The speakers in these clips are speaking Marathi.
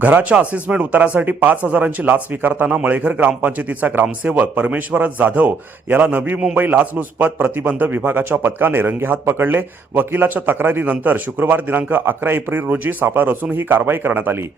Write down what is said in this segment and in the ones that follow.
घराच्या असेसमेंट उतारासाठी पाच हजारांची लाच स्वीकारताना मळेघर ग्रामपंचायतीचा ग्रामसेवक परमेश्वर जाधव याला नवी मुंबई लाचलुचपत प्रतिबंध विभागाच्या पथकाने रंगेहात पकडले. वकिलाच्या तक्रारीनंतर शुक्रवार दिनांक अकरा एप्रिल रोजी सापळा रचून ही कारवाई करण्यात आली.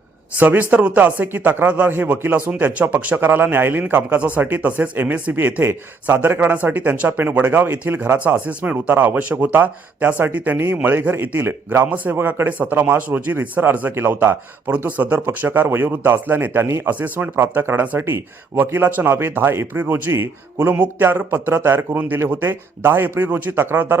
सविस्तर वृत्त असे की तक्रारदार हे वकील असून त्यांच्या पक्षकाराला न्यायालयीन कामकाजासाठी तसेच एम एस सी बी येथे सादर करण्यासाठी त्यांच्या पेण वडगाव येथील घराचा असेसमेंट उतारा आवश्यक होता. त्यासाठी त्यांनी मळेघर येथील ग्रामसेवकाकडे सतरा मार्च रोजी रितसर अर्ज केला होता. परंतु सदर पक्षकार वयोवृद्ध असल्याने त्यांनी असेसमेंट प्राप्त करण्यासाठी वकिलाच्या नावे दहा एप्रिल रोजी कुलमुक्त्यार पत्र तयार करून दिले होते. दहा एप्रिल रोजी तक्रारदार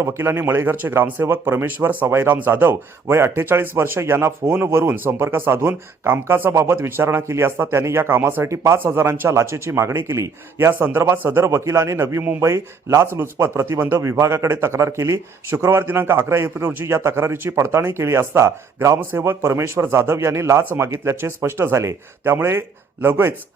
वकिलांनी मळेघरचे ग्रामसेवक परमेश्वर सवाईराम जाधव वय अठ्ठेचाळीस वर्ष यांना फोनवरून संपर्क साधून काम कामकाजाबाबत विचारणा केली असता त्यांनी या कामासाठी पाच हजारांच्या लाचेची मागणी केली. या संदर्भात सदर वकिलाने नवी मुंबई लाचलुचपत प्रतिबंध विभागाकडे तक्रार केली. शुक्रवार दिनांक अकरा एप्रिल रोजी या तक्रारीची पडताळणी केली असता ग्रामसेवक परमेश्वर जाधव यांनी लाच मागितल्याचे स्पष्ट झाले. त्यामुळे लगेच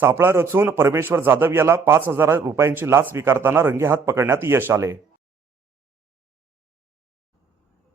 सापळा रचून परमेश्वर जाधव याला पाच हजार रुपयांची लाच स्वीकारताना रंगेहात पकडण्यात यश आले.